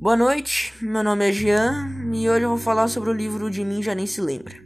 Boa noite, meu nome é Jean e hoje eu vou falar sobre o livro De Mim Já Nem Se Lembra.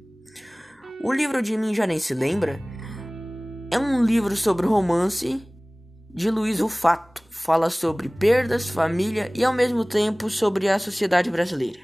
O livro De Mim Já Nem Se Lembra é um livro sobre romance de Luiz Rufato. Fala sobre perdas, família e ao mesmo tempo sobre a sociedade brasileira.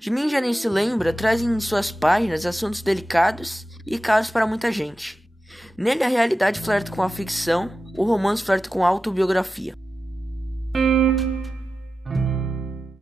De Mim Já Nem Se Lembra traz em suas páginas assuntos delicados e caros para muita gente. Nele a realidade flerta com a ficção, o romance flerta com a autobiografia.